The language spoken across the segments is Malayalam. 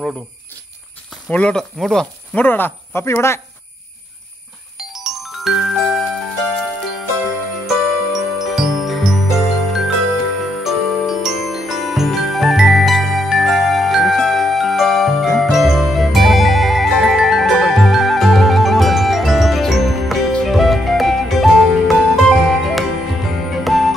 മുകളിലോട്ട്. മുകളിലോട്ട്. ഇങ്ങോട്ട് വാ. ഇങ്ങോട്ട് വേടാ. പപ്പി ഇവിടെ.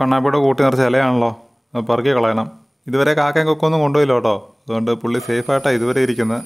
കണ്ണാപ്പിയുടെ കൂട്ടി നിറച്ച ഇലയാണല്ലോ. പറക്കി കളയണം. ഇതുവരെ കാക്കയും കൊക്കൊന്നും കൊണ്ടുപോയില്ല കേട്ടോ. അതുകൊണ്ട് പുള്ളി സേഫായിട്ടാണ് ഇതുവരെ ഇരിക്കുന്നത്.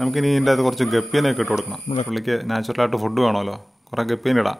നമുക്കിനി ഇതിന്റെ അത് കുറച്ച് ഗപ്പീനൊക്കെ ഇട്ട് കൊടുക്കണം. നമ്മുടെ പുള്ളിക്ക് നാച്ചുറലായിട്ട് ഫുഡ് വേണമല്ലോ. കുറേ ഗപ്പീൻ ഇടാം.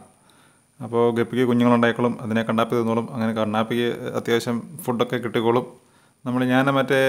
അപ്പോൾ ഗപ്പിക്ക് കുഞ്ഞുങ്ങളുണ്ടായിക്കോളും. അതിനെ കണ്ണാപ്പി തിന്നോളും. അങ്ങനെ കണ്ണാപ്പിക്ക് അത്യാവശ്യം ഫുഡൊക്കെ കിട്ടിക്കോളും. നമ്മൾ ഞാൻ മറ്റേ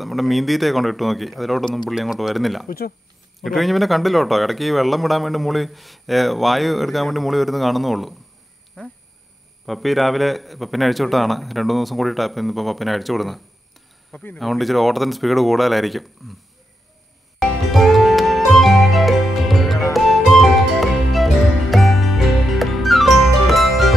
നമ്മുടെ മീൻതീറ്റയൊക്കെ കൊണ്ട് ഇട്ട് നോക്കി. അതിലോട്ടൊന്നും പുള്ളി അങ്ങോട്ട് വരുന്നില്ല. ഇട്ട് കഴിഞ്ഞ് പിന്നെ കണ്ടില്ല കേട്ടോ. ഇടയ്ക്ക് ഈ വെള്ളം വിടാൻ വേണ്ടി മൂളി വായു എടുക്കാൻ വേണ്ടി മൂളി വരുന്നത് കാണുന്നുള്ളൂ പപ്പി രാവിലെ പപ്പിനെ അഴിച്ചു വിട്ടതാണ്. രണ്ടു മൂന്ന് ദിവസം കൂടിയിട്ടാണ് ഇപ്പം ഇന്നിപ്പോൾ പപ്പിനെ അഴിച്ചു വിടുന്നത്. അതുകൊണ്ട് ഇച്ചിരി ഓട്ടത്തിന് സ്പീഡ് കൂടുതലായിരിക്കും.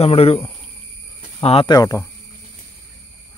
നമ്മുടെ ഒരു ആത്ത കേട്ടോ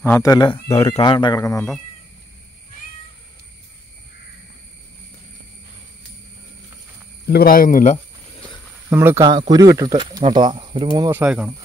ആത്തല്ല? ഇതാ ഒരു കാ ഉണ്ടാ കിടക്കുന്നുണ്ടോ വലിയ പ്രായമൊന്നുമില്ല. നമ്മൾ കാ കുരു ഇട്ടിട്ട് നട്ടതാ. ഒരു മൂന്ന് വർഷമായി കാണും.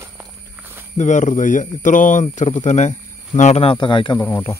ഇത് വേറൊരു തയ്യ. ഇത്രയും ചെറുപ്പത്തിൽ തന്നെ നാടനകത്ത് കായ്ക്കാൻ തുടങ്ങും കേട്ടോ.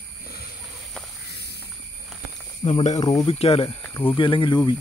നമ്മുടെ റൂബിക്കാൽ റൂബി അല്ലെങ്കിൽ ലൂബി.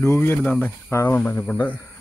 ലൂബിയിൽ ഇതാണ്ടേ കാകളുണ്ടായിട്ടുണ്ട്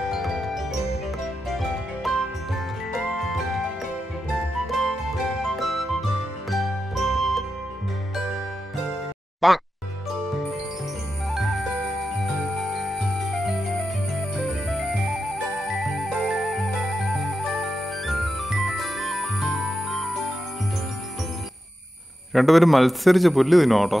രണ്ടുപേരും മത്സരിച്ച് പുല്ല് തിന്നു കേട്ടോ.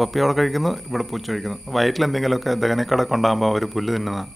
പപ്പി അവിടെ കഴിക്കുന്നു ഇവിടെ പൂച്ച കഴിക്കുന്നു. വയറ്റിൽ എന്തെങ്കിലുമൊക്കെ ദഹനക്കടൊക്കെ ഉണ്ടാകുമ്പോൾ അവർ പുല്ല് തിന്നുന്നതാണ്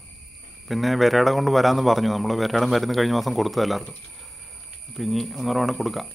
പിന്നെ വിരയുടെ കൊണ്ട് വരാമെന്ന് പറഞ്ഞു. നമ്മൾ വിരയുടെ മരുന്ന് കഴിഞ്ഞ മാസം കൊടുത്തു എല്ലാവർക്കും. അപ്പം ഇനി വേണേൽ കൊടുക്കാം.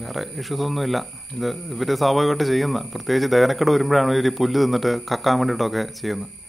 വേറെ ഇഷ്യൂസ് ഒന്നുമില്ല ഇത് ഇവർ സ്വാഭാവികമായിട്ട് ചെയ്യുന്ന പ്രത്യേകിച്ച് ദഹനക്കട വരുമ്പോഴാണ് ഇവർ പുല്ല് തിന്നിട്ട് കക്കാൻ വേണ്ടിയിട്ടൊക്കെ ചെയ്യുന്നത്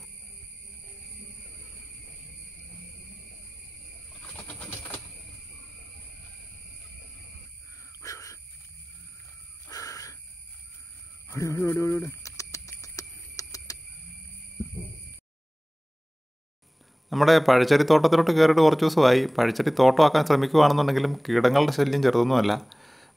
നമ്മുടെ പഴച്ചെടി തോട്ടത്തിലോട്ട് കയറിയിട്ട് കുറച്ച് ദിവസമായി. പഴച്ചെടി തോട്ടമാക്കാൻ ശ്രമിക്കുകയാണെന്നുണ്ടെങ്കിലും കീടങ്ങളുടെ ശല്യം ചെറുതൊന്നുമല്ല.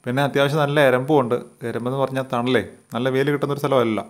പിന്നെ അത്യാവശ്യം നല്ല എരമ്പുമുണ്ട്. എരമ്പെന്ന് പറഞ്ഞാൽ തണലേ. നല്ല വെയിൽ കിട്ടുന്നൊരു സ്ഥലമല്ല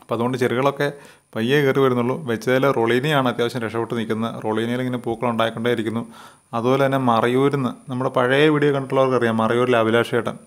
അപ്പോൾ അതുകൊണ്ട് ചെറുകളൊക്കെ പയ്യെ കയറി വരുന്നുള്ളൂ. വെച്ചതിൽ റൊളീനിയാണ് അത്യാവശ്യം രക്ഷപ്പെട്ട് നിൽക്കുന്നത്. റൊളീനിയിൽ ഇങ്ങനെ പൂക്കൾ ഉണ്ടായിക്കൊണ്ടേയിരിക്കുന്നു. അതുപോലെ തന്നെ മറയൂരിൽ നിന്ന് നമ്മുടെ പഴയ വീഡിയോ കണ്ടിട്ടുള്ളവർക്കറിയാം. മറയൂരിലെ അഭിലാഷേട്ടൻ.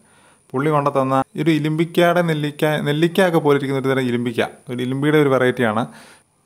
പുള്ളി കൊണ്ട തന്ന ഒരു ഇലിമ്പിക്കയുടെ നെല്ലിക്ക നെല്ലിക്കയൊക്കെ പോലെ ഇരിക്കുന്ന ഒരു തരം ഇലിമ്പിക്ക. ഒരു ഇലിമ്പിയുടെ ഒരു വെറൈറ്റിയാണ്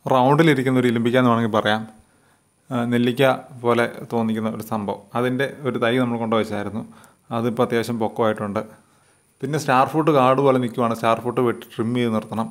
റൗണ്ടിലിരിക്കുന്ന ഒരു ഇലിമ്പിക്ക എന്ന് വേണമെങ്കിൽ പറയാം. നെല്ലിക്ക പോലെ തോന്നിക്കുന്ന ഒരു സംഭവം. അതിന്റെ ഒരു തൈ നമ്മൾ കൊണ്ടുവച്ചായിരുന്നു. അതിപ്പോൾ അത്യാവശ്യം പൊക്കമായിട്ടുണ്ട്. പിന്നെ സ്റ്റാർ ഫ്രൂട്ട് കാട് പോലെ നിൽക്കുവാണ്. സ്റ്റാർ ഫ്രൂട്ട് വെട്ടി ട്രിം ചെയ്ത് നിർത്തണം.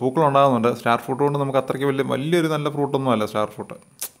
പൂക്കളുണ്ടാകുന്നുണ്ട് സ്റ്റാർ ഫ്രൂട്ട് കൊണ്ട് നമുക്ക് അത്രയ്ക്ക് വലിയ വലിയൊരു നല്ല ഫ്രൂട്ടൊന്നും അല്ല സ്റ്റാർ ഫ്രൂട്ട്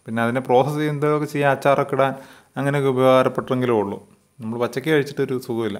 പിന്നെ അതിനെ പ്രോസസ്സ് ചെയ്യുന്നതൊക്കെ ചെയ്യാൻ അച്ചാറൊക്കെ ഇടാൻ അങ്ങനെയൊക്കെ ഉപകാരപ്പെട്ടെങ്കിലേ ഉള്ളൂ. നമ്മൾ പച്ചക്ക് കഴിച്ചിട്ടൊരു സുഖമില്ല.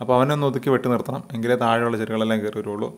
അപ്പോൾ അവനൊന്ന് ഒതുക്കി വെട്ടി നിർത്തണം. എങ്കിലേ താഴെയുള്ള ചെടികളെല്ലാം കയറി വരുള്ളൂ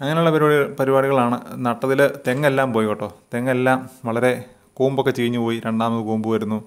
അങ്ങനെയുള്ള പരിപാടി പരിപാടികളാണ്. നട്ടതിൽ തെങ്ങെല്ലാം പോയി കേട്ടോ. തെങ്ങെല്ലാം വളരെ കൂമ്പൊക്കെ ചീഞ്ഞു പോയി. രണ്ടാമത് കൂമ്പ് വരുന്നു.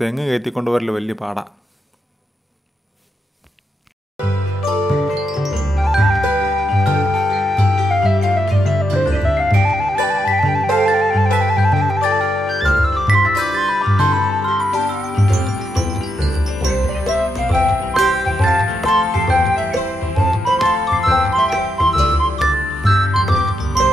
തെങ്ങ് കയറ്റിക്കൊണ്ട് വരൽ വലിയ പാടാ.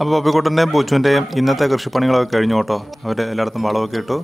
അപ്പോൾ പപ്പിക്കുട്ടന്റെയും പൂച്ചുവിന്റെയും ഇന്നത്തെ കൃഷിപ്പണികളൊക്കെ കഴിഞ്ഞു കേട്ടോ. അവർ എല്ലായിടത്തും വളമൊക്കെ ഇട്ടു.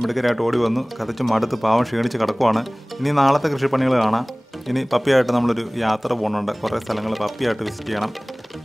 മിടുക്കരായിട്ട് ഓടി വന്നു. കഥച്ചും മടുത്ത് പാവം ക്ഷീണിച്ച് കിടക്കുവാണ്. ഇനി നാളത്തെ കൃഷിപ്പണികൾ കാണാം. ഇനി പപ്പിയായിട്ട് നമ്മളൊരു യാത്ര പോകുന്നുണ്ട് കുറേ സ്ഥലങ്ങൾ പപ്പിയായിട്ട് വിസിറ്റ് ചെയ്യണം.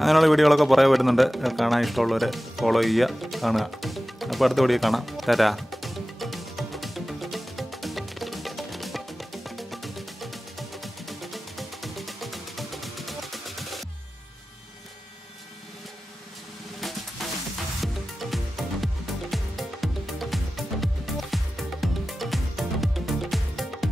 അങ്ങനെയുള്ള വീഡിയോകളൊക്കെ പുറകെ വരുന്നുണ്ട്. കാണാൻ ഇഷ്ടമുള്ളവരെ ഫോളോ ചെയ്യുക. കാണുക. അപ്പോൾ അടുത്ത വീഡിയോ കാണാം. തരാ